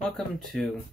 Welcome to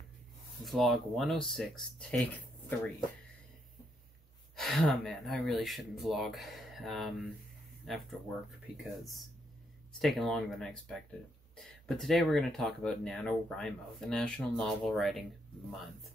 vlog 106, take 3. Oh man, I really shouldn't vlog um, after work because it's taken longer than I expected. But today we're going to talk about NaNoWriMo, the National Novel Writing Month.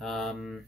Um,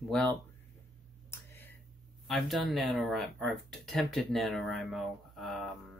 well, I've done NaNoWriMo, or I've attempted NaNoWriMo. Um,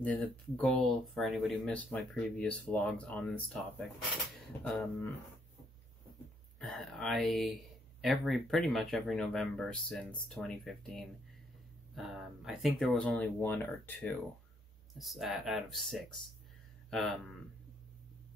the, the goal for anybody who missed my previous vlogs on this topic, um, I every pretty much every November since 2015. Um, I think there was only one or two out of six um,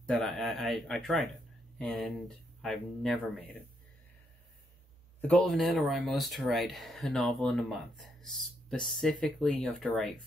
that I, I, I tried it, and I've never made it. The goal of NaNoWriMo is to write a novel in a month. Specifically, you have to write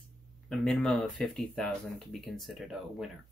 a minimum of 50,000 to be considered a winner.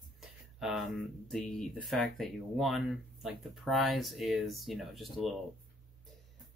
Um, the the fact that you won, like the prize, is you know just a little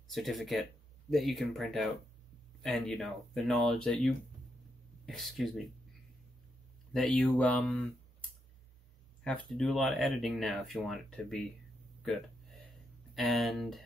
certificate that you can print out, and you know the knowledge that you, excuse me, that you um have to do a lot of editing now if you want it to be good, and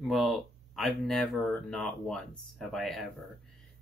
well, I've never, not once, have I ever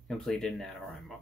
completed NaNoWriMo.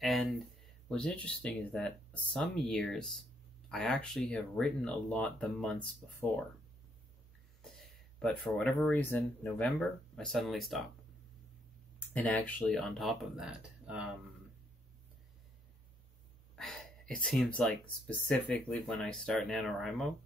And what's interesting is that some years I actually have written a lot the months before. But for whatever reason, November, I suddenly stop. And actually, on top of that, um, it seems like specifically when I start NaNoWriMo,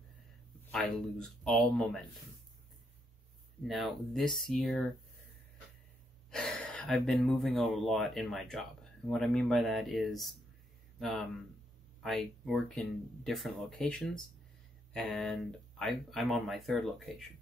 I lose all momentum. Now, this year, I've been moving a lot in my job. And what I mean by that is um, I work in different locations, and I, I'm on my third location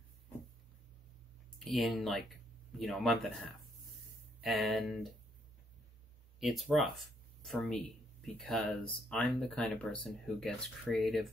in like, you know, a month and a half. And it's rough for me because I'm the kind of person who gets creative.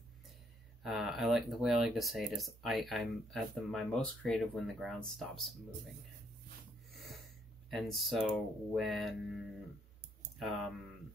Uh, I like the way I like to say it is I, I'm at the, my most creative when the ground stops moving. And so when um,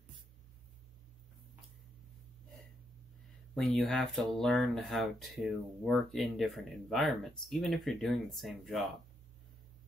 when you have to learn how to work in different environments, even if you're doing the same job,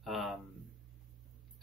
um,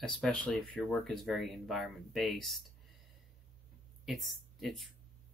especially if your work is very environment based, it's it's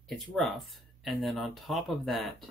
it's rough. And then on top of that,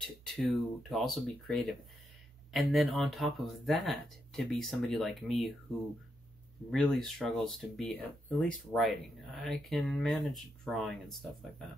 to to to also be creative, and then on top of that, to be somebody like me who really struggles to be at, least writing. I can manage drawing and stuff like that,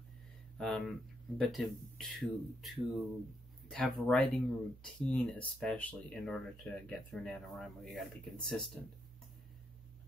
um, but to to to have writing routine, especially in order to get through NaNoWriMo, you got to be consistent.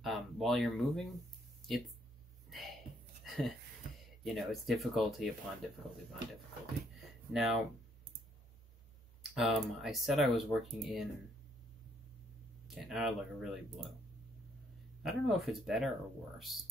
Um, while you're moving, it's you know it's difficulty upon difficulty upon difficulty. Now, um, I said I was working in. Okay, now I look really blue. I don't know if it's better or worse.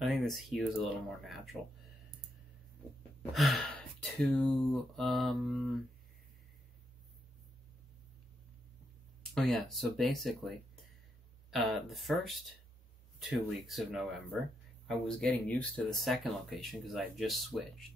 I think this hue is a little more natural. to, um... Oh yeah, so basically, uh, the first two weeks of November, I was getting used to the second location because I had just switched.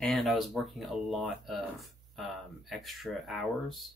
And I was working a lot of um, extra hours,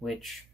which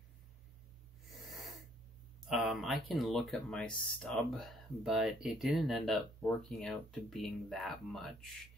um, I can look at my stub, but it didn't end up working out to being that much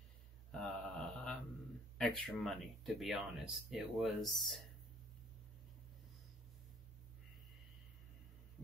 um, extra money, to be honest. It was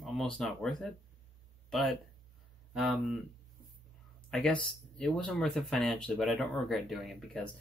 almost not worth it, but um, I guess it wasn't worth it financially, but I don't regret doing it because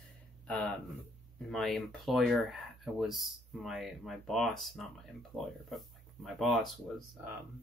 um, my employer was my my boss, not my employer, but my boss was um,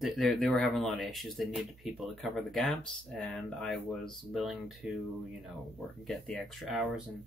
they, they were having a lot of issues. They needed people to cover the gaps, and I was willing to, you know, work, get the extra hours and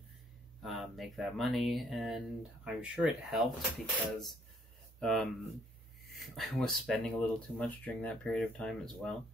um, make that money. And I'm sure it helped because um, I was spending a little too much during that period of time as well.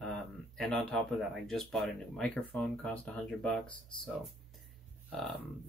Um, and on top of that, I just bought a new microphone, cost a hundred bucks. So um,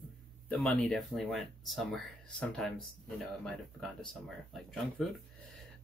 the money definitely went somewhere. Sometimes, you know, it might have gone to somewhere like junk food,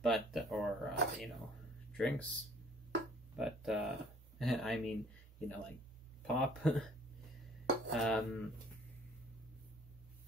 but or uh, you know, drinks. But uh, I mean, you know, like pop. um,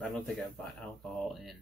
I don't think I've bought alcohol in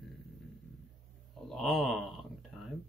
a long time.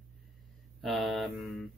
Um,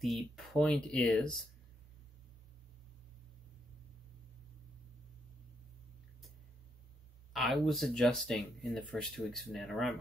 the point is I was adjusting in the first two weeks of NaNoWriMo,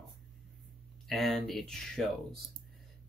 and it shows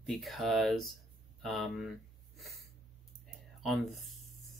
because um, on the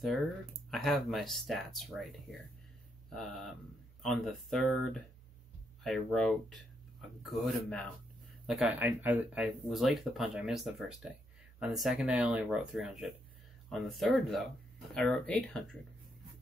third, I have my stats right here. Um, on the third, I wrote a good amount. Like I, I, I, I was late to the punch. I missed the first day. On the second day, I only wrote 300. On the third, though, I wrote 800.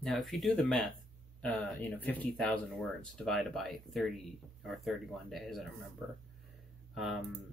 Now, if you do the math, uh, you know, 50,000 words divided by 30 or 31 days, I don't remember. Um,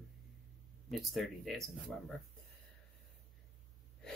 it's 30 days in November.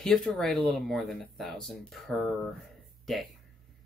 You have to write a little more than a thousand per day.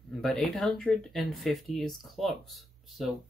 But 850 is close. So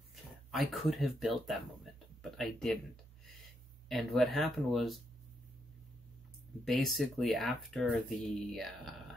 I could have built that moment, but I didn't. And what happened was basically after the uh,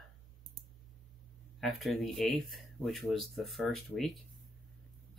after the 8th which was the first week.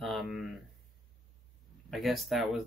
Um, I guess that was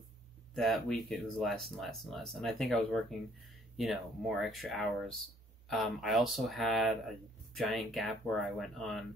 that week. It was less and less and less, and I think I was working, you know, more extra hours. Um, I also had a giant gap where I went on.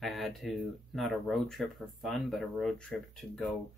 I had to not a road trip for fun, but a road trip to go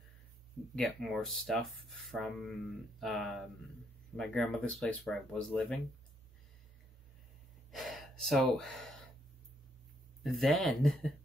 get more stuff from um, my grandmother's place where I was living. So then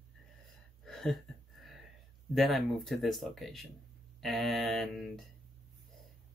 then I moved to this location, and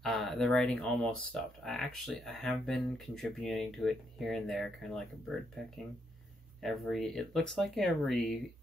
uh, the writing almost stopped. I actually I have been contributing to it here and there, kind of like a bird pecking. Every it looks like every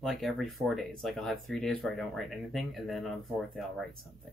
like every four days. Like I'll have three days where I don't write anything, and then on the fourth day I'll write something.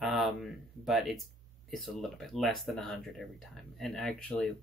Um, but it's it's a little bit less than hundred every time, and actually,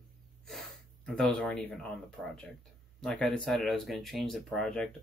those weren't even on the project like I decided I was going to change the project,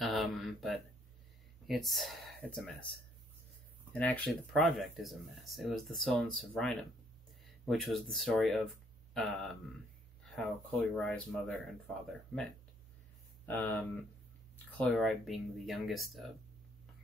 um, but it's it's a mess. And actually, the project is a mess. It was the Solens of Rhinum, which was the story of um, how Chloe Rye's mother and father met. Um, Chloe Rye being the youngest of,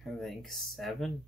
I think, seven.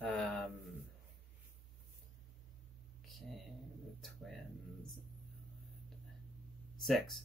Um, okay, the twins. Six.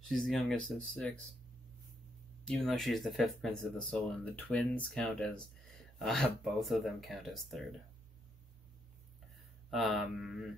she's the youngest of six. Even though she's the fifth prince of the soul, and the twins count as uh, both of them count as third. Um,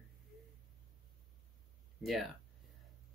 yeah.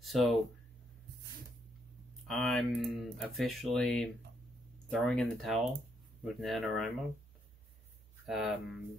So I'm officially throwing in the towel with NaNoWriMo. Um,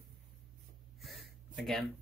again,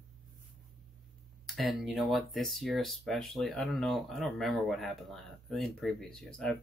and you know what? This year especially, I don't know. I don't remember what happened last in previous years. I've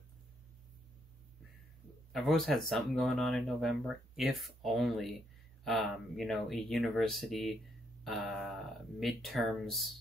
I've always had something going on in November, if only, um, you know, a university uh, midterms,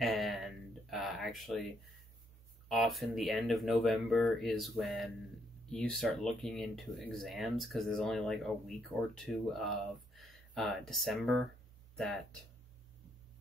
and uh, actually, often the end of November is when you start looking into exams because there's only like a week or two of uh, December that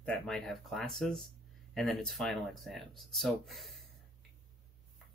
that might have classes, and then it's final exams. So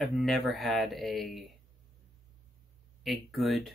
I've never had a a good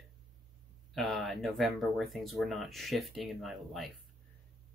uh, November where things were not shifting in my life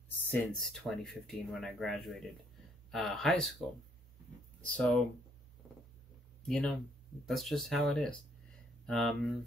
since 2015 when I graduated uh, high school. So, you know, that's just how it is. Um,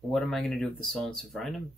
what am I going to do with the Solens of Rhinum?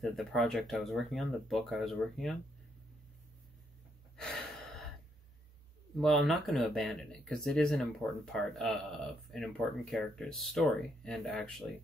The, the project I was working on, the book I was working on. Well, I'm not going to abandon it because it is an important part of an important character's story, and actually,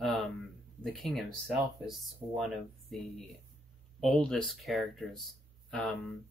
um, the king himself is one of the oldest characters. Um,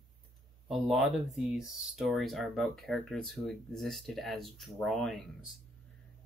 a lot of these stories are about characters who existed as drawings,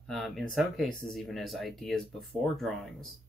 um, in some cases, even as ideas before drawings.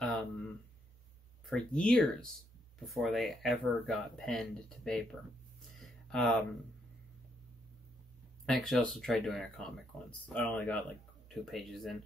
um, for years before they ever got penned to paper. Um, I actually also tried doing a comic once. I only got like two pages in.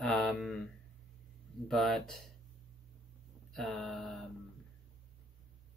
Um, but um,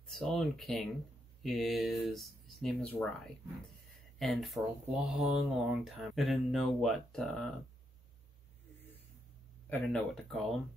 Solomon King is his name is Rye, and for a long, long time, I didn't know what uh, I didn't know what to call him.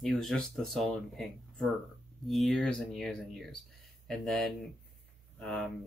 He was just the Solomon King for years and years and years, and then um,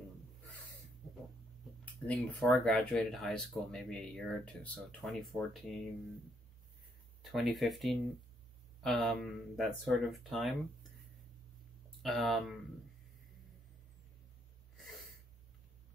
I think before I graduated high school, maybe a year or two, so 2014, 2015, um, that sort of time. Um,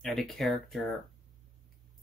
I had a character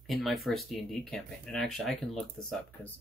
in my first D and D campaign, and actually, I can look this up because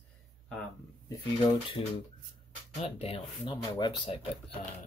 um, if you go to not down, not my website, but uh,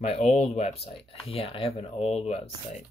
my old website. Yeah, I have an old website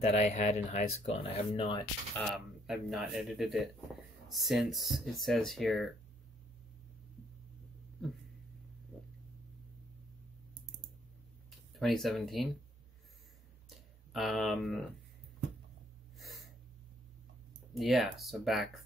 that I had in high school, and I have not, um, I've not edited it since. It says here. 2017. Um, yeah, so back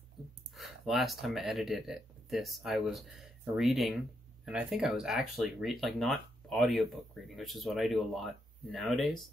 last time I edited it, this, I was reading, and I think I was actually read like not audiobook reading, which is what I do a lot nowadays,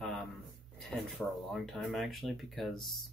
um, and for a long time actually, because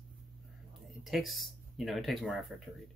it takes you know it takes more effort to read.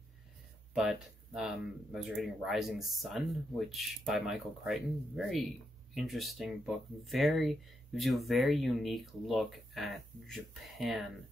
But um, I was reading Rising Sun, which by Michael Crichton, very interesting book, very gives you a very unique look at Japan.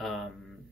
Um,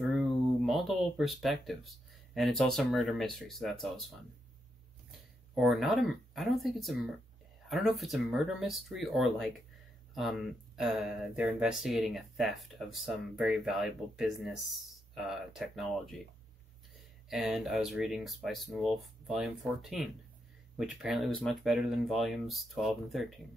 through multiple perspectives, and it's also murder mystery, so that's always fun. Or not a, I don't think it's a, I don't know if it's a murder mystery or like, um, uh, they're investigating a theft of some very valuable business uh, technology. And I was reading Spice and Wolf Volume 14, which apparently was much better than Volumes 12 and 13.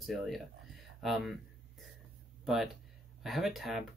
Zelia. Um, but I have a tab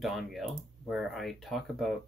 Dongale, where I talk about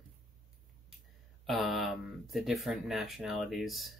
um, the different nationalities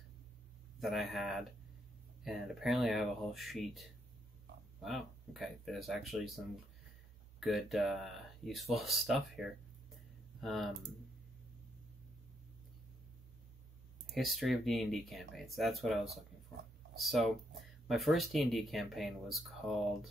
that I had, and apparently I have a whole sheet. Wow, okay, there's actually some good, uh, useful stuff here. Um, history of D&D campaigns, that's what I was looking for. So, my first D&D campaign was called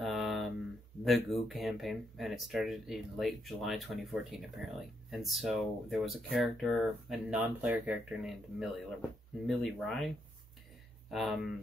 um, the Goo campaign, and it started in late July 2014, apparently. And so there was a character, a non-player character named Millie Millie Rye. Um,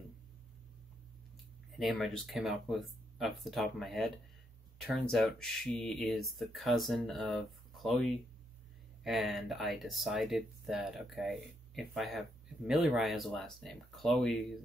a name I just came up with off the top of my head. Turns out she is the cousin of Chloe, and I decided that okay, if I have if Millie Rye has a last name, Chloe,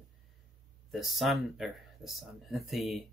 the son or the son, the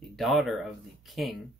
the daughter of the king,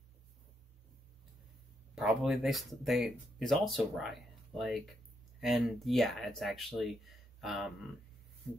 probably they they is also Rye. Like, and yeah, it's actually um,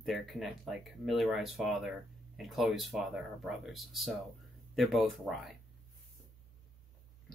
they're connect like Millie Rye's father and Chloe's father are brothers, so they're both Rye.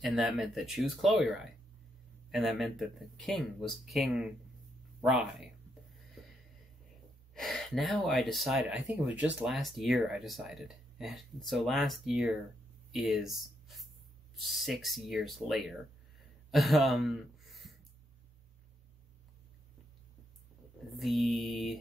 And that meant that she was Chloe Rye, and that meant that the king was King Rye. Now I decided. I think it was just last year I decided so last year is six years later. Um, the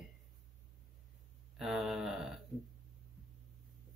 uh,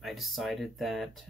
I decided that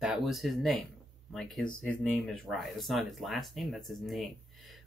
that was his name. Like his his name is Rye. That's not his last name. That's his name,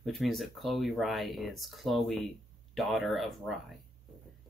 which means that Chloe Rye is Chloe, daughter of Rye.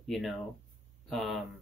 You know, um,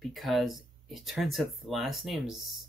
because it turns out the last names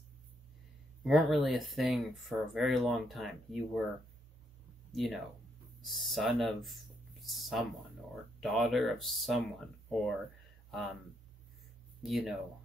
weren't really a thing for a very long time. You were, you know, son of someone or daughter of someone or, um, you know,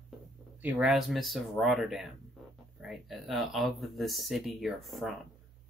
Erasmus of Rotterdam, right? Uh, of the city you're from,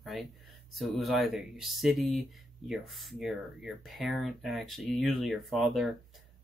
right? So it was either your city, your your your parent, actually usually your father,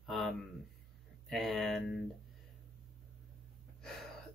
um, and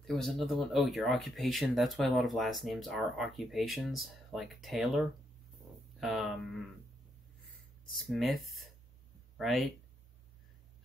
there was another one. Oh, your occupation. That's why a lot of last names are occupations, like Taylor, um, Smith, right?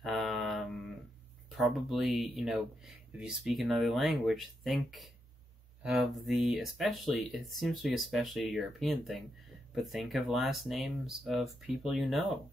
Um, probably, you know, if you speak another language, think of the, especially, it seems to be especially a European thing, but think of last names of people you know.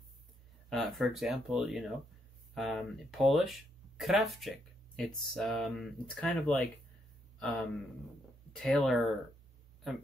Uh, for example, you know, um, Polish, Krawczyk. It's um, it's kind of like um, Taylor um,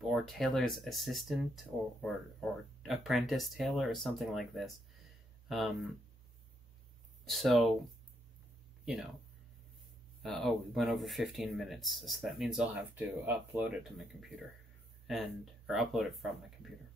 or tailor's assistant or, or, or apprentice tailor or something like this. Um, so, you know, uh, oh, we went over 15 minutes, so that means I'll have to upload it to my computer and or upload it from my computer,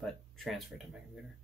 but transfer it to my computer.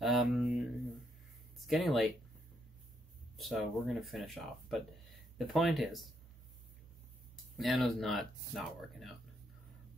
Um, it's getting late, so we're gonna finish off. But the point is, Nano's not not working out.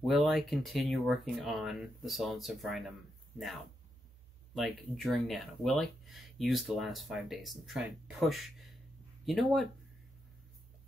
Will I continue working on the Solent Subfrinum now? Like during Nano? Will I use the last five days and try and push? You know what?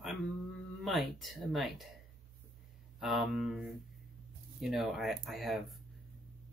I might. I might. Um, you know, I I have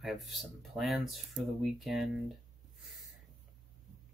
I have some plans for the weekend,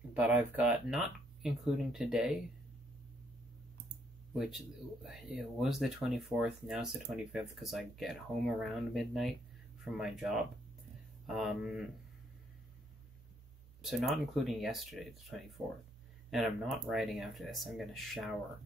but I've got not including today, which it was the 24th, now it's the 25th because I get home around midnight from my job. Um, so, not including yesterday, the 24th. And I'm not writing after this. I'm going to shower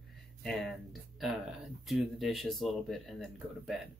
and uh, do the dishes a little bit and then go to bed.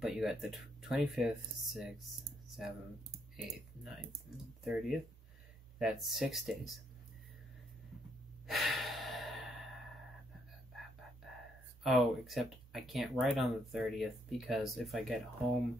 But you got the 25th, 6th, 7th, 8th, 9th, 30th. That's six days. Oh, except I can't write on the 30th because if I get home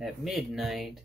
at midnight,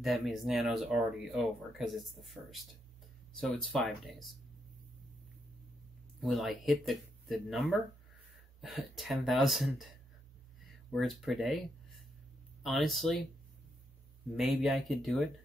that means Nano's already over because it's the first. So it's five days. Will I hit the, the number? 10,000 words per day? Honestly, maybe I could do it,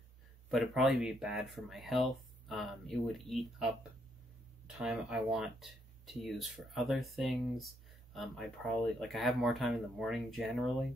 but it'd probably be bad for my health. Um, it would eat up time I want to use for other things. Um, I probably like I have more time in the morning generally,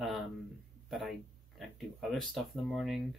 um, but I I do other stuff in the morning,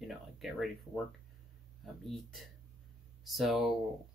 you know, like get ready for work, um, eat. So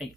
I,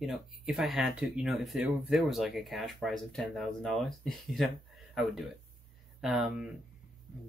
you know, if I had to, you know, if there, if there was like a cash prize of ten thousand dollars, you know, I would do it.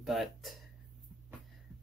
But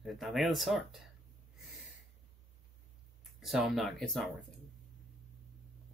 there's nothing of the sort. So I'm not. It's not worth it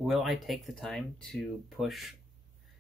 will I take the time to push,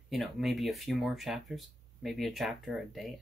you know, maybe a few more chapters? Maybe a chapter a day?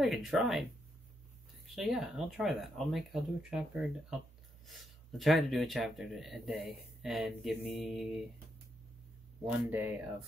I can try. Actually, yeah, I'll try that. I'll make, I'll do a chapter, I'll, I'll try to do a chapter a day and give me one day of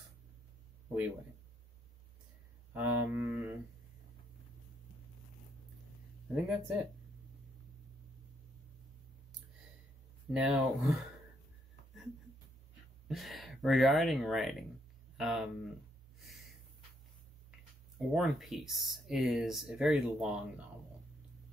leeway. Um, I think that's it. Now, regarding writing, um, War and Peace is a very long novel.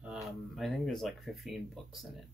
Um, I think there's like 15 books in it.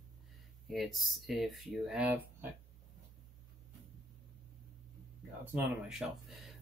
It's if you have. I, no, it's not on my shelf.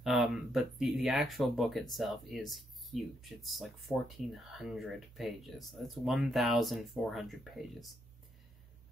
Um, but the, the actual book itself is huge. It's like 1,400 pages. That's 1,400 pages.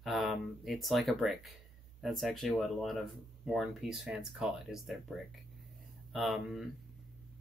Um, it's like a brick. That's actually what a lot of War and Peace fans call it, is their brick. Um,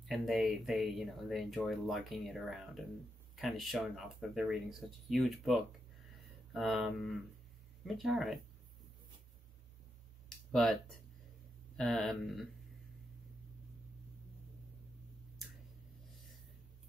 and they, they, you know, they enjoy lugging it around and kind of showing off that they're reading such a huge book. Um, which, alright. But, um,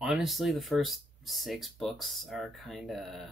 honestly, the first six books are kind of.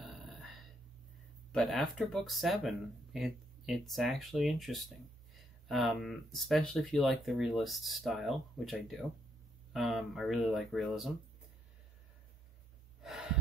But after book seven, it it's actually interesting, um, especially if you like the realist style, which I do. Um, I really like realism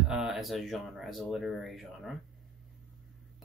uh, as a genre, as a literary genre.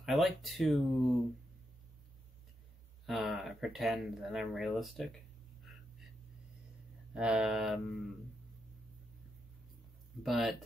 I like to uh, pretend that I'm realistic. Um, but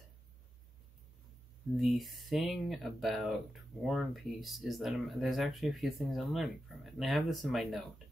the thing about War and Peace is that I'm, there's actually a few things I'm learning from it, and I have this in my note,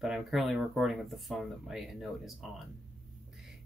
but I'm currently recording with the phone that my note is on.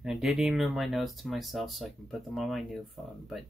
And I did email my notes to myself so I can put them on my new phone, but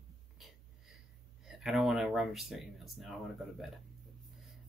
I don't want to rummage through emails now. I want to go to bed.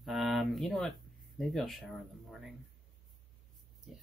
Um, you know what? Maybe I'll shower in the morning. Yeah.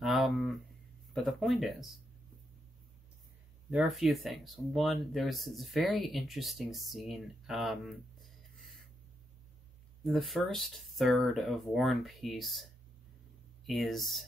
Um, but the point is, there are a few things. One, there was this very interesting scene. Um, the first third of War and Peace is,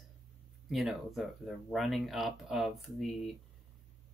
you know, the the running up of the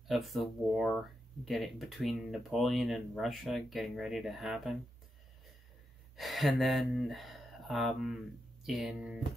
of the war getting between Napoleon and Russia getting ready to happen, and then um, in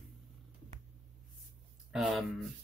um,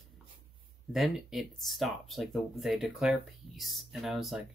then it stops. Like the they declare peace. And i was like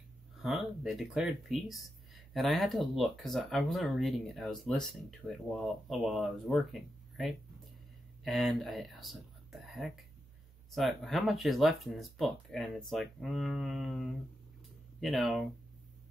huh? They declared peace? And i had to look because I, I wasn't reading it. I was listening to it while while i was working right? And i, I was like what the heck? So I, how much is left in this book? And it's like mm, you know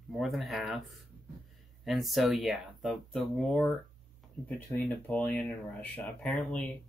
more than half. And so yeah the the war between napoleon and russia apparently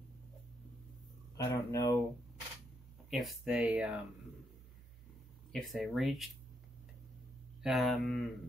i don't know if they um, if they reached um,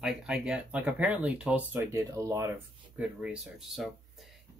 I, I get like apparently Tolstoy did a lot of good research so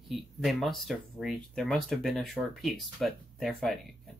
he they must have reached there must have been a short peace but they're fighting again.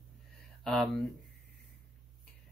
Um,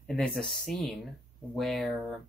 and there's a scene where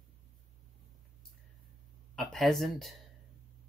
a peasant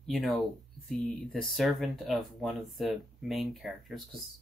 you know the the servant of one of the main characters because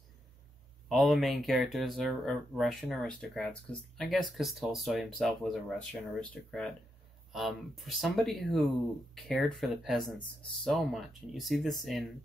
all the main characters are, are Russian aristocrats because I guess because Tolstoy himself was a Russian aristocrat. Um, for somebody who cared for the peasants so much, and you see this in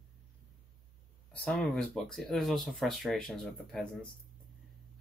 some of his books. There's also frustrations with the peasants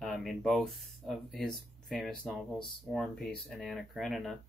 um, in both of his famous novels, War and Peace and Anna Karenina.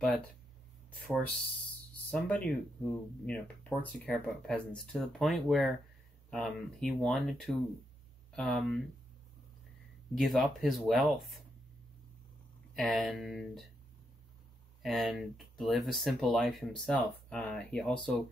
But for somebody who you know purports to care about peasants to the point where um, he wanted to um, give up his wealth and and live a simple life himself. Uh, he also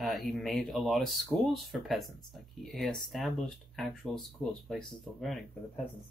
uh, he made a lot of schools for peasants. Like he, he established actual schools, places of learning for the peasants.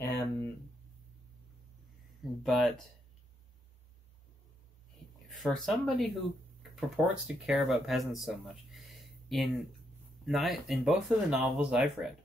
And but for somebody who purports to care about peasants so much, in in both of the novels I've read,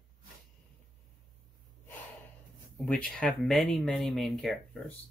which have many, many main characters.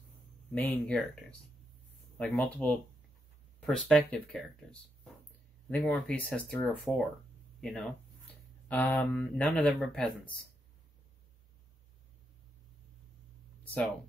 Main characters. Like multiple perspective characters. I think War and Peace has three or four, you know? Um, none of them are peasants. So,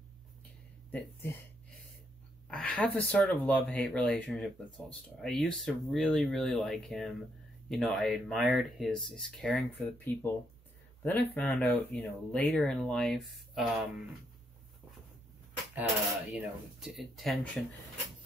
I have a sort of love hate relationship with Tolstoy. I used to really, really like him. You know, I admired his, his caring for the people. Then I found out, you know, later in life, um, uh, you know, tension.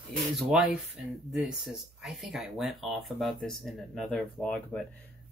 His wife, and this is, I think I went off about this in another vlog, but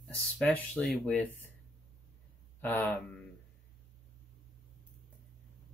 especially with, um,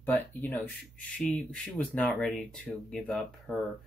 but you know, sh- she she was not ready to give up her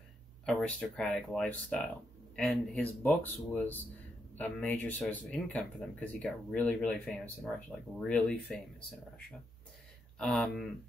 aristocratic lifestyle, and his books was a major source of income for them because he got really, really famous in Russia, like really famous in Russia. Um,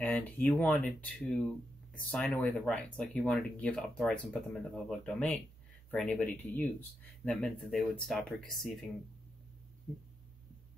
and he wanted to sign away the rights, like he wanted to give up the rights and put them in the public domain for anybody to use. And that meant that they would stop receiving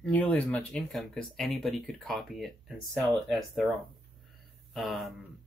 nearly as much income because anybody could copy it and sell it as their own. Um,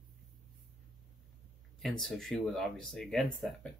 and so she was obviously against that, but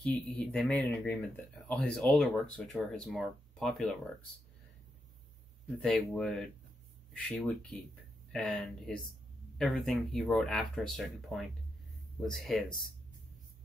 he, he they made an agreement that all his older works, which were his more popular works, they would she would keep, and his everything he wrote after a certain point was his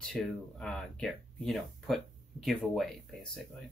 to uh, get you know put give away basically.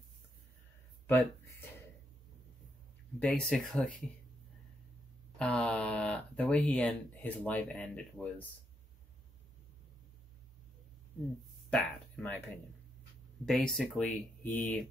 But basically, uh, the way he end his life ended was bad, in my opinion. Basically, he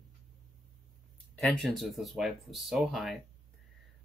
tensions with his wife was so high.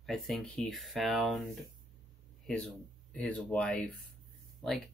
I think he found his his wife like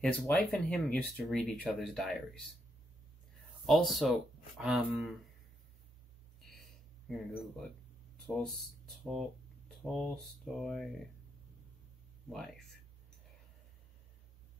his wife and him used to read each other's diaries. Also, um, I'm gonna Google it. Tol- Tol- Tolstoy wife.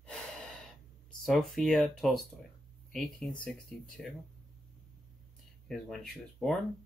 Sophia Tolstoy, 1862 is when she was born.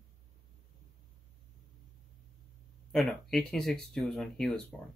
Oh no, 1862 is when he was born.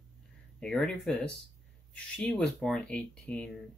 Now you ready for this? She was born 18.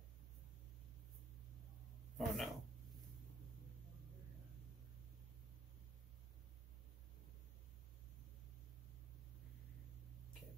Oh no.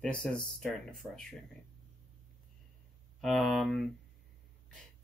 This is starting to frustrate me. Um,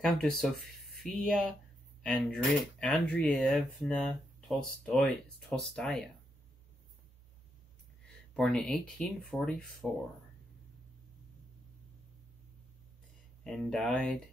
Countess Sophia Andrei Andreevna Tolstoy Tolstaya, born in 1844 and died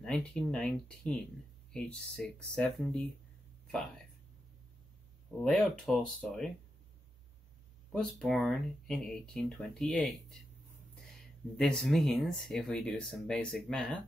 1919, age 675. Leo Tolstoy was born in 1828. This means, if we do some basic math,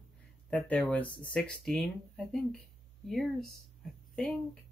that there was 16, I think, years, I think,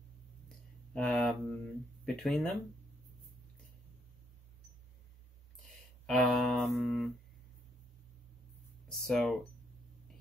um, between them. Um, so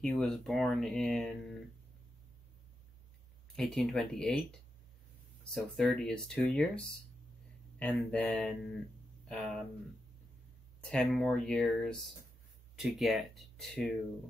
he was born in 1828, so 30 is two years, and then um, 10 more years to get to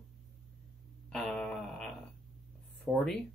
uh, 40,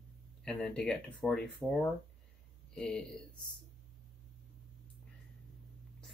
and then to get to 44 is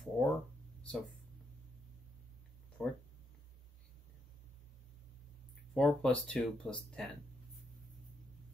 4, so 4 4 plus 2 plus 10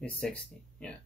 is 16. Yeah.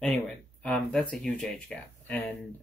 Anyway, um, that's a huge age gap. And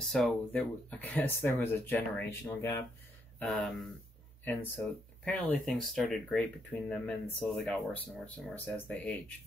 so there, I guess there was a generational gap. Um, and so apparently things started great between them and slowly got worse and worse and worse as they aged.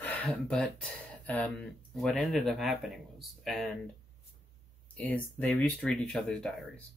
But um, what ended up happening was, and is they used to read each other's diaries.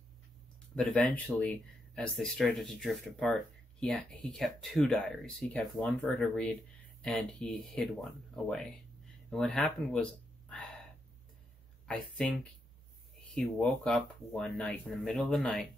But eventually, as they started to drift apart, he he kept two diaries. He kept one for her to read, and he hid one away. And what happened was, I think he woke up one night in the middle of the night,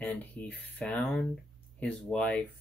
and he found his wife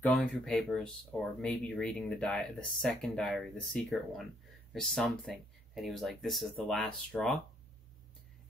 going through papers, or maybe reading the di- the second diary, the secret one, or something. And he was like, "This is the last straw,"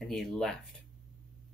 and he left.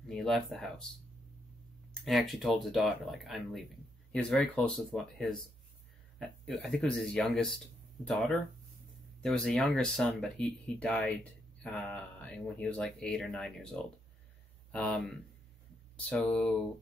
And he left the house. He actually told his daughter, like, "I'm leaving." He was very close with what his, I think it was his youngest daughter. There was a younger son, but he he died uh, when he was like eight or nine years old. Um, so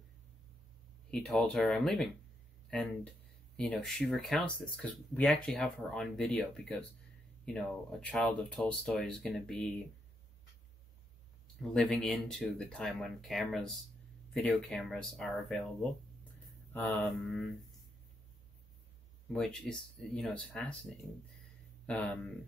he told her, "I'm leaving," and you know she recounts this because we actually have her on video because you know a child of Tolstoy is going to be living into the time when cameras, video cameras, are available um, which is you know is fascinating. Um,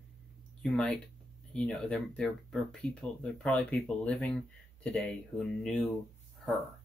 you might, you know, there there are people, there are probably people living today who knew her,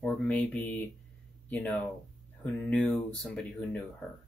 or maybe, you know, who knew somebody who knew her,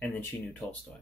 and then she knew Tolstoy.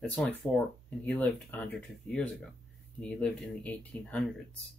That's only four, and he lived 150 years ago, and he lived in the 1800s.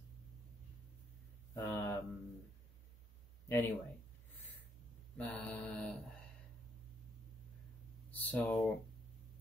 Um. Anyway, uh, so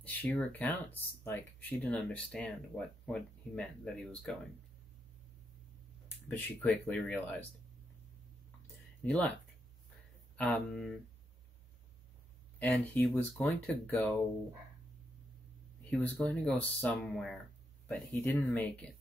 she recounts like she didn't understand what what he meant that he was going, but she quickly realized. And he left. Um, and he was going to go. He was going to go somewhere, but he didn't make it.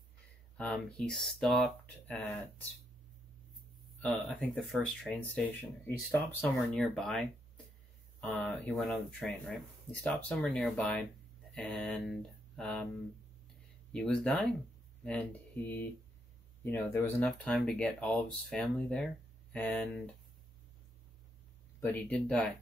Um, he stopped at uh, I think the first train station. He stopped somewhere nearby. Uh, he went on the train, right? He stopped somewhere nearby, and um, he was dying. And he, you know, there was enough time to get all of his family there, and but he did die.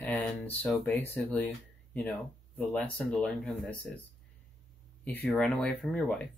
And so basically, you know, the lesson to learn from this is if you run away from your wife,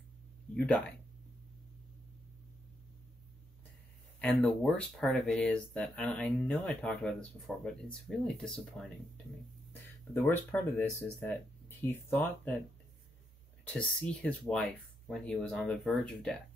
you die. And the worst part of it is that I know I talked about this before, but it's really disappointing to me. But the worst part of this is that he thought that to see his wife when he was on the verge of death,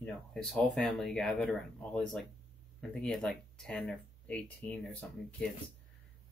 you know, his whole family gathered around, all his like, I think he had like 10 or 18 or something kids.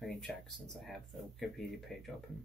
I can check since I have the Wikipedia page open.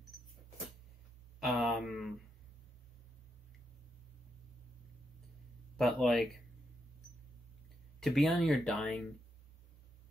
Um, but like, to be on your dying,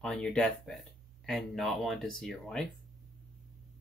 on your deathbed, and not want to see your wife,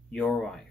your wife,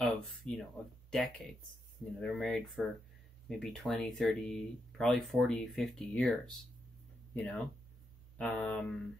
of, you know, of decades. You know, they're married for maybe 20, 30, probably 40, 50 years, you know? Um,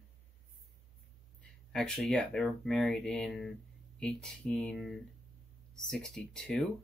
actually, yeah, they were married in 1862,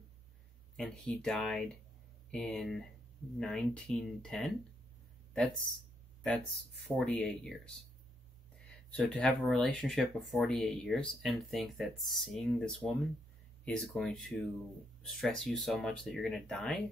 and he died in 1910. That's that's 48 years. So to have a relationship of 48 years and think that seeing this woman is going to stress you so much that you're going to die,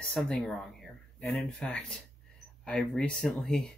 something wrong here. And in fact, I recently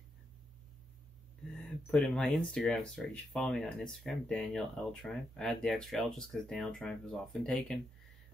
put in my Instagram story. You should follow me on Instagram, Daniel L. Triumph. I had the extra L just because Daniel Triumph is often taken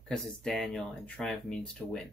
because it's Daniel and Triumph means to win.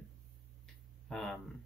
Um,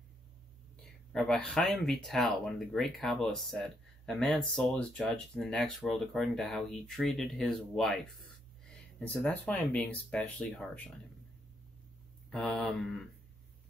Rabbi Chaim Vital, one of the great Kabbalists, said, A man's soul is judged in the next world according to how he treated his wife. And so that's why I'm being especially harsh on him. Um,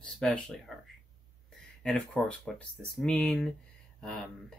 especially harsh. And of course, what does this mean? Um,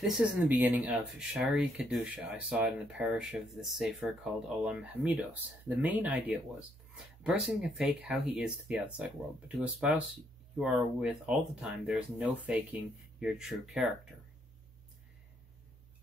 this is in the beginning of Sha'arei Kedusha. I saw it in the parish of the Sefer called Olam Hamidos. The main idea was a person can fake how he is to the outside world, but to a spouse you are with all the time, there is no faking your true character.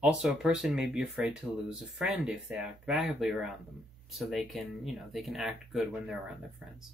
Also, a person may be afraid to lose a friend if they act badly around them, so they can, you know, they can act good when they're around their friends.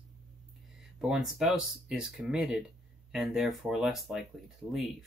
But one spouse is committed and therefore less likely to leave.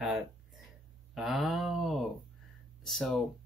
Uh, oh, so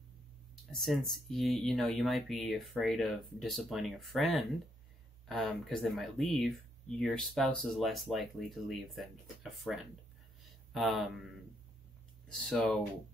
since you you know you might be afraid of disappointing a friend um, because um, they might leave, your spouse is less likely to leave than a friend. Um, so,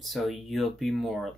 so you'll be more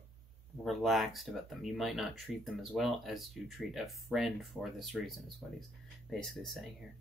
relaxed about them. You might not treat them as well as you treat a friend for this reason, is what he's basically saying here.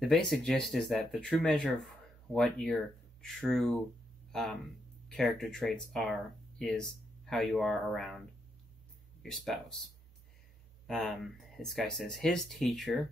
The basic gist is that the true measure of what your true um, character traits are is how you are around your spouse um, this guy says his teacher,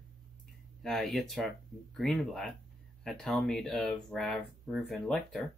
uh, Yitzhak Greenblatt, a Talmud of Rav Reuven Leuchter,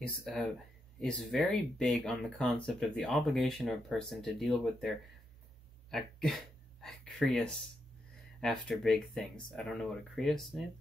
is uh, is very big on the concept of the obligation of a person to deal with their akrias after big things. I don't know what a krias is.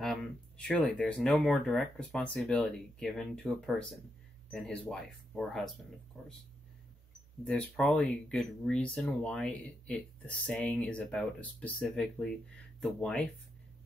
Um, surely there's no more direct responsibility given to a person than his wife or husband, of course. There's probably a good reason why it, it, the saying is about specifically the wife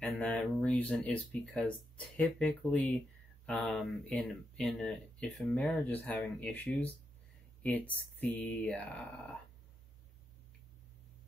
and that reason is because typically um, in in a, if a marriage is having issues it's the uh,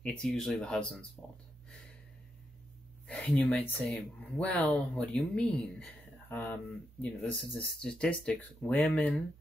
it's usually the husband's fault and you might say well what do you mean um, you know this is the statistics women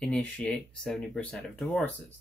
initiate 70% of divorces.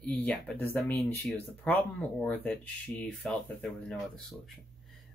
Yeah, but does that mean she was the problem or that she felt that there was no other solution?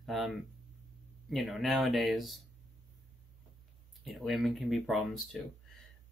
Um, you know, nowadays, you know, women can be problems too.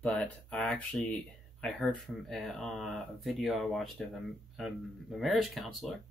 But I actually, I heard from a, uh, a video I watched of a, um, a marriage counselor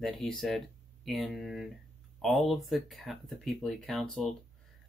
that he said in all of the the people he counseled,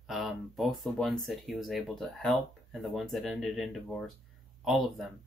um, both the ones that he was able to help and the ones that ended in divorce, all of them,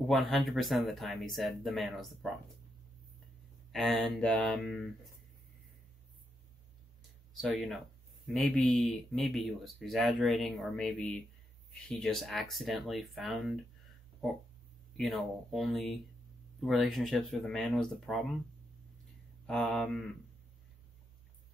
100% of the time, he said the man was the problem. And um, so, you know, maybe maybe he was exaggerating, or maybe he just accidentally found, or you know, only relationships where the man was the problem. Um,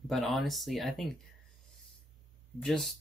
but honestly, I think just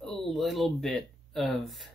a little bit of,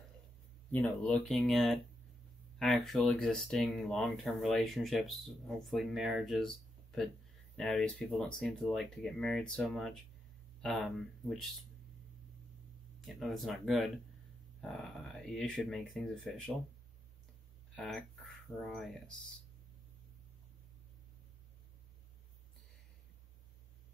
you know, looking at actual existing long term relationships, hopefully marriages, but Nowadays, people don't seem to like to get married so much, um, which you know that's not good. Uh, you should make things official. Acryus.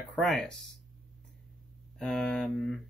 Acryus. Um,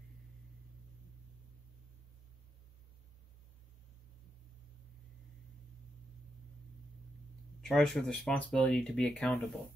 charged with responsibility to be accountable.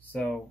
So,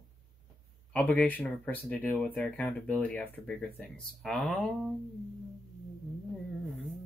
obligation of a person to deal with their accountability after bigger things. Um,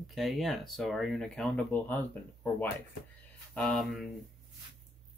okay, yeah. So, are you an accountable husband or wife? Um,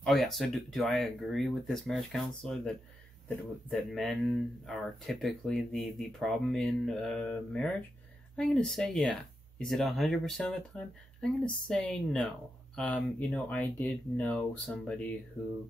oh yeah. So, do, do I agree with this marriage counselor that that that men are typically the the problem in uh, marriage? I'm gonna say yeah. Is it hundred percent of the time? I'm gonna say no. Um, you know, I did know somebody who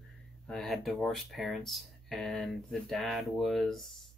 uh, had divorced parents, and the dad was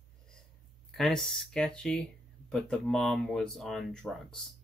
kind of sketchy, but the mom was on drugs.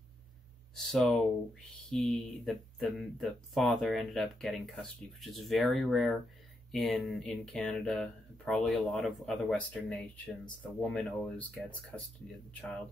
So he, the the the father, ended up getting custody, which is very rare in in Canada. Probably a lot of other Western nations. The woman always gets custody of the child.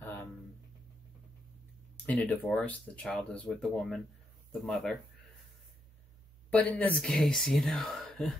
Um, in a divorce, the child is with the woman the mother. But in this case, you know,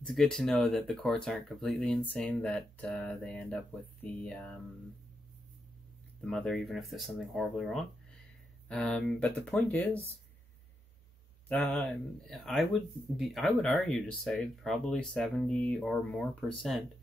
it's good to know that the courts aren't completely insane, that uh, they end up with the, um, the mother, even if there's something horribly wrong. Um, but the point is, uh, I would be, I would argue to say probably 70 or more percent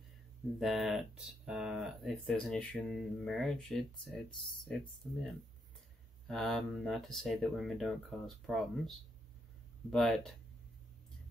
that uh, if there's an issue in marriage, it's it's it's the man. Um, not to say that women don't cause problems, but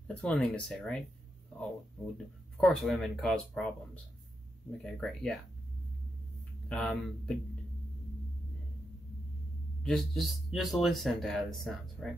that's one thing to say, right? Oh, of course women cause problems. Okay, great, yeah. Um, but just just just listen to how this sounds, right?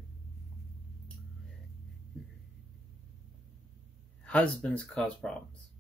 Husbands cause problems.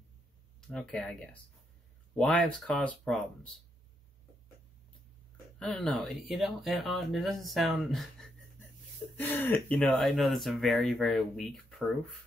Okay, I guess. Wives cause problems. I don't know. It it, it, it doesn't sound. you know, I know that's a very very weak proof,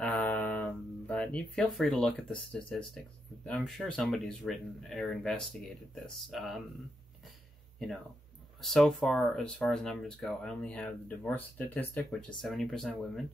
um, but you feel free to look at the statistics. I'm sure somebody's written or investigated this. Um, you know, so far as far as numbers go, I only have the divorce statistic, which is seventy percent women.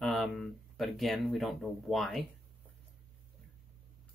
Um, but again, we don't know why.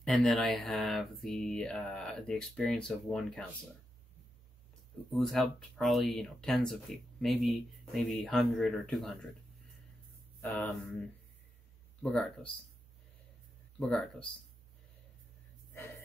And then I have the uh, the experience of one counselor who's helped probably you know tens of people, maybe maybe hundred or two hundred. Um, regardless, regardless.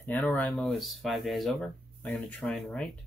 NaNoWriMo is five days over. I'm going to try and write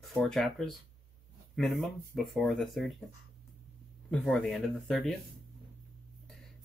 four chapters minimum before the 30th, before the end of the 30th.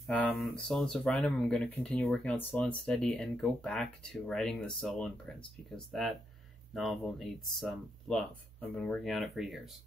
Um, Slow and Sovereign, I'm going to continue working on Slow and Steady and go back to writing the Solon Prince because that novel needs some love. I've been working on it for years.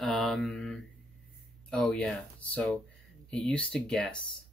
Um, oh yeah, so it used to guess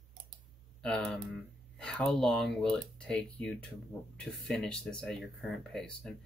um, how long will it take you to to finish this at your current pace, and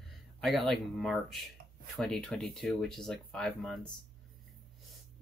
I got like March 2022, which is like five months.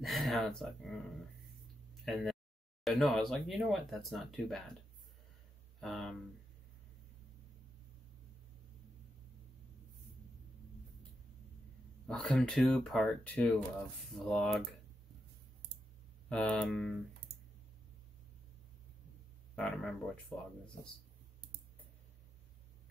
Now it's like, mm. and then no, I was like, you know what? That's not too bad. Um, Welcome to part two of vlog. Um, I don't remember which vlog this is.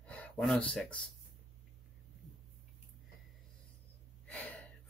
106.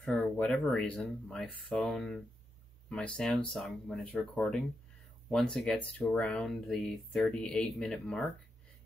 For whatever reason, my phone, my Samsung, when it's recording, once it gets to around the 38 minute mark,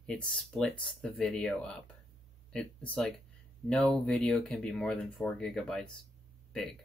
it splits the video up. It, it's like no video can be more than 4 gigabytes big,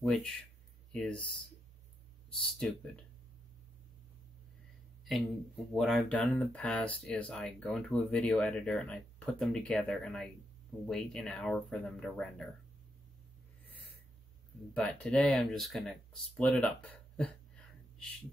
which is stupid. And what I've done in the past is I go into a video editor and I put them together and I wait an hour for them to render. But today I'm just going to split it up.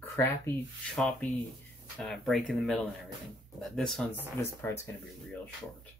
Crappy, choppy, uh, break in the middle and everything. But this one's this part's going to be real short.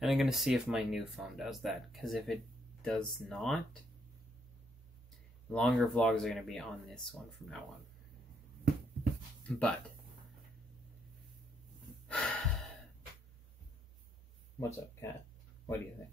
And I'm going to see if my new phone does that, because if it does not, Longer vlogs are going to be on this one from now on. But what's up, cat? What do you think?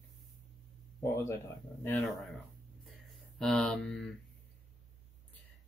What was I talking about? NaNoWriMo. Um,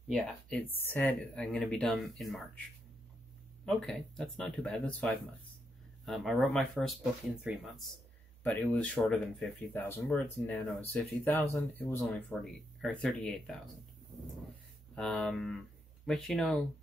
yeah, it said I'm going to be done in March. Okay, that's not too bad. That's five months. Um, I wrote my first book in three months, but it was shorter than 50,000 words. Nano is 50,000. It was only 40 or 38,000. Um, which, you know,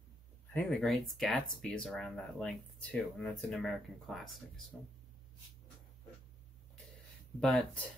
I think The Great Gatsby is around that length too, and that's an American classic. So, but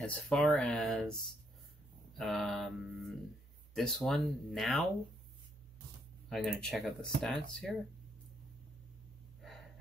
as far as um, this one now, I'm going to check out the stats here.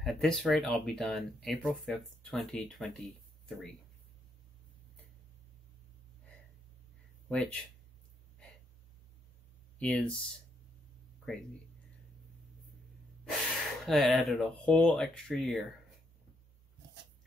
At this rate, I'll be done April 5th, 2023. Which is crazy. I added a whole extra year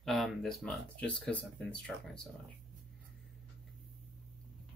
um, this month just because I've been struggling so much.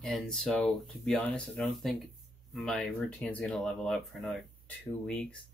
And so, to be honest, I don't think my routine's going to level out for another two weeks.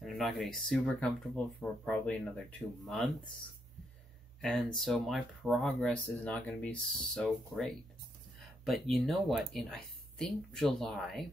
And I'm not going to be super comfortable for probably another two months. And so, my progress is not going to be so great. But you know what? In, I think, July,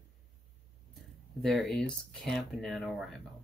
there is Camp NaNoWriMo.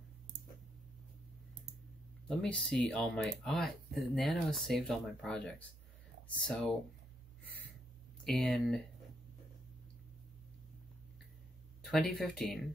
Let me see all my. Ah, the Nano has saved all my projects. So, in 2015,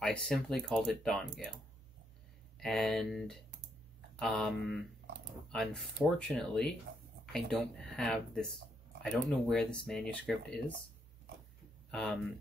I simply called it Dawn Gale. And um, unfortunately, I don't have this, I don't know where this manuscript is. Um,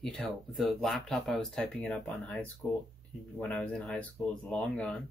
you know, the laptop I was typing it up on high school, when I was in high school, is long gone.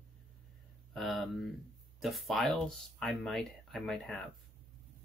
Um, the files I might I might have,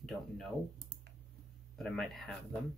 don't know, but I might have them.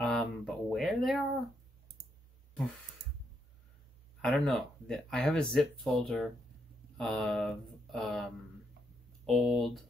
Um, but where they are, I don't know. I have a zip folder of um, old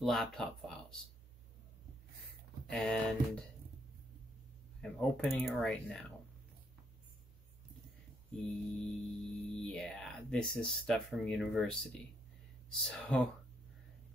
laptop files, and I'm opening it right now. Yeah, this is stuff from university. So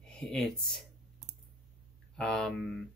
it's um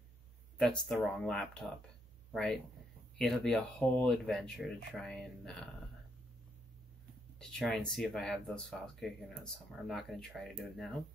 that's the wrong laptop, right? It'll be a whole adventure to try and uh, to try and see if I have those files kicking out somewhere. I'm not going to try to do it now,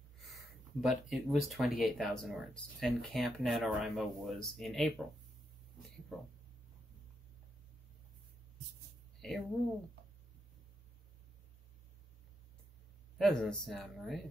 but it was 28,000 words, and Camp NaNoWriMo was in April. April. April. That doesn't sound right.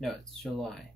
No, it's July.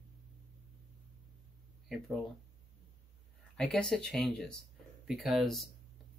April. I guess it changes because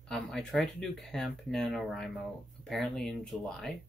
um, I tried to do Camp NaNoWriMo apparently in July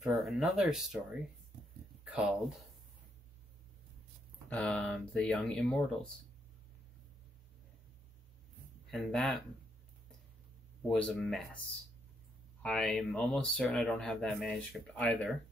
for another story called um, The Young Immortals. And that was a mess. I'm almost certain I don't have that manuscript either,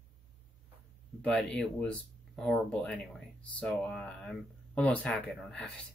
but it was horrible anyway. So uh, I'm almost happy I don't have it.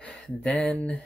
Then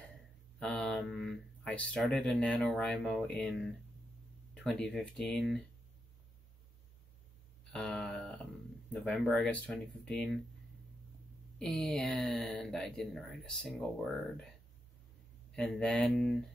um, I started a NaNoWriMo in 2015. Um, November, I guess, 2015. And I didn't write a single word. And then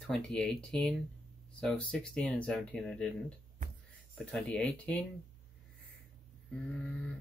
2018, so 16 and 17 I didn't. But 2018, mm,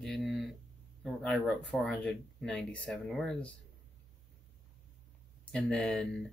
didn't. I wrote 497 words. And then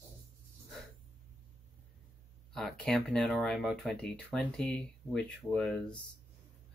uh, Camp NaNoWriMo 2020, which was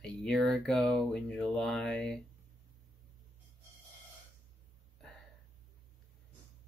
a year ago in July.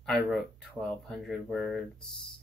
I wrote 1200 words.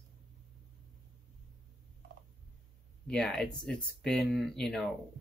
Yeah, it's it's been, you know,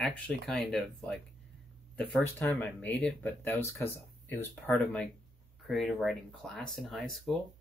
actually kind of like the first time I made it, but that was cuz it was part of my creative writing class in high school.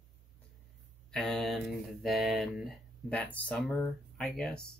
And then that summer, I guess,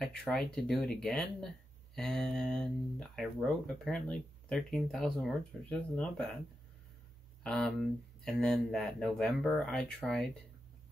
I tried to do it again and I wrote apparently 13,000 words, which is not bad. Um, and then that November, I tried,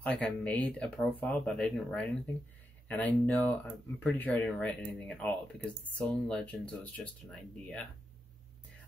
like, I made a profile, but I didn't write anything. And I know, I'm pretty sure I didn't write anything at all because the Sullen Legends was just an idea.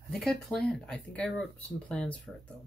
I think I planned. I think I wrote some plans for it though.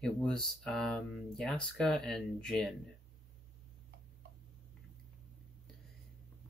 It was um, Yaska and Jin.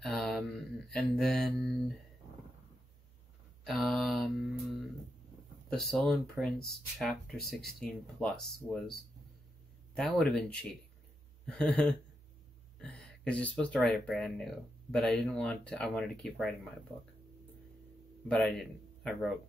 Um, and then um, the Sullen Prince chapter 16 plus was that would have been cheating. Because you're supposed to write it brand new. But I didn't want to, I wanted to keep writing my book. But I didn't. I wrote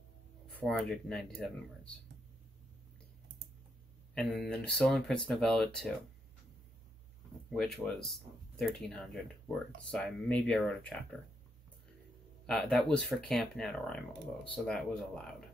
497 words. And then the Sullen Prince novella 2, which was 1300 words. So I, maybe I wrote a chapter. Uh, that was for Camp NaNoWriMo, though, so that was allowed.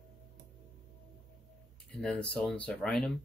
And then the Sultan's of Rhinum,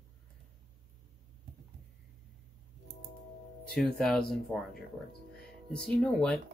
2,400 words. And so you know what?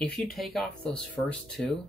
If you take off those first two,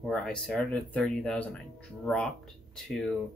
where I started at 30,000, I dropped to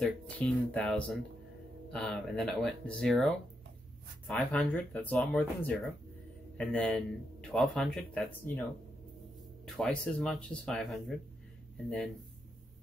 13,000, um, and then I went 0, 500, that's a lot more than 0, and then 1,200, that's, you know, twice as much as 500, and then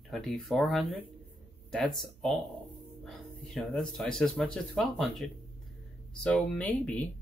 2,400, that's all, you know, that's twice as much as 1,200. So maybe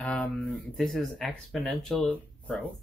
um, this is exponential growth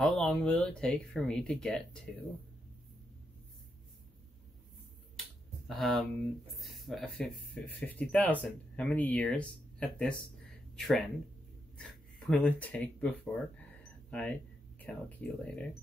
how long will it take for me to get to um, 50,000? How many years at this trend will it take before I calculate it?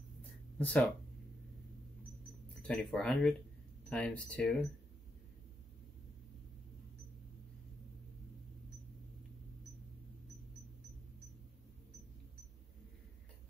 So, 2400 times 2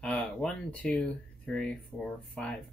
Uh, one, two, three, four, five.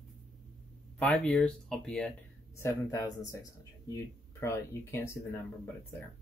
Five years, I'll be at 7,600. You probably, you can't see the number, but it's there.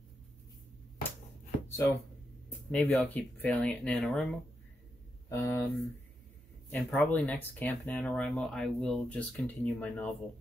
So, maybe I'll keep failing at NaNoWriMo. Um, and probably next Camp NaNoWriMo, I will just continue my novel.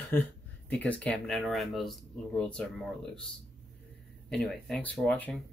because Camp NaNoWriMo's rules are more loose. Anyway, thanks for watching.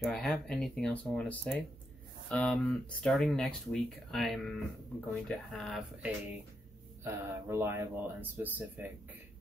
Do I have anything else I want to say? Um, starting next week, I'm going to have a uh, reliable and specific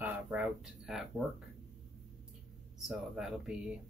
uh, route at work. So that'll be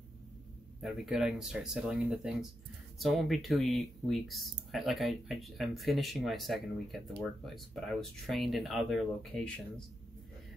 that'll be good. I can start settling into things. So it won't be two weeks. I, like I, I, I'm finishing my second week at the workplace, but I was trained in other locations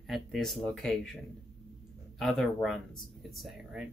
at this location, other runs, you could say, right?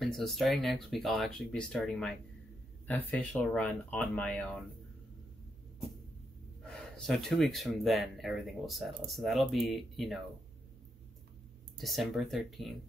And so starting next week, I'll actually be starting my official run on my own. So two weeks from then, everything will settle. So that'll be, you know, December 13th.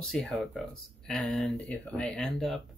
We'll see how it goes. And if I end up,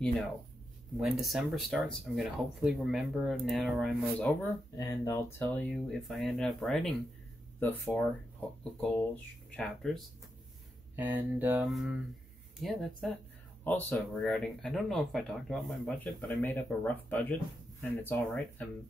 you know, when December starts, I'm going to hopefully remember NaNoWriMo's over, and I'll tell you if I ended up writing the four goals chapters. And, um, yeah, that's that. Also, regarding, I don't know if I talked about my budget, but I made up a rough budget, and it's all right. I'm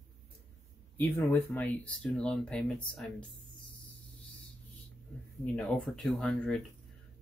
even with my student loan payments, I'm you know over two hundred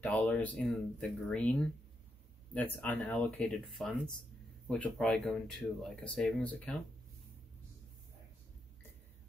dollars in the green. That's unallocated funds, which will probably go into like a savings account.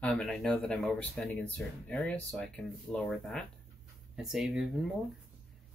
Um, and I know that I'm overspending in certain areas, so I can lower that and save even more.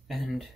And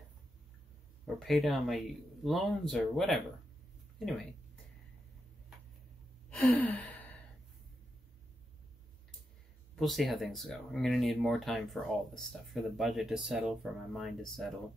or pay down my loans or whatever. Anyway. we'll see how things go. I'm going to need more time for all this stuff, for the budget to settle, for my mind to settle.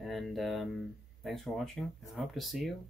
And um, thanks for watching. I hope to see you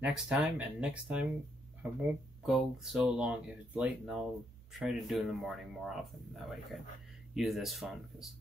next time. And next time, I won't go so long if it's late, and I'll try to do in the morning more often. That way I can use this phone because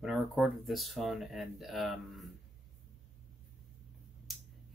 when I record with this phone and um,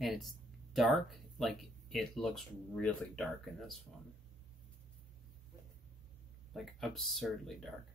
and it's dark, like it looks really dark in this phone, like absurdly dark.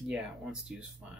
Yeah, it wants to use Flash.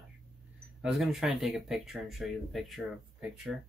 I was gonna try and take a picture and show you the picture of the picture,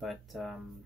but um,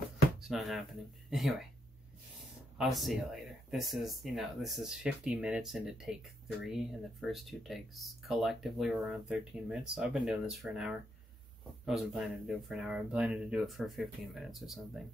it's not happening. Anyway, I'll see you later. This is, you know, this is 50 minutes into take three, and the first two takes collectively were around 13 minutes. So I've been doing this for an hour. I wasn't planning to do it for an hour. I'm planning to do it for 15 minutes or something.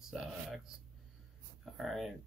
Sucks. Alright.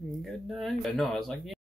Good night. No, I was like, yeah.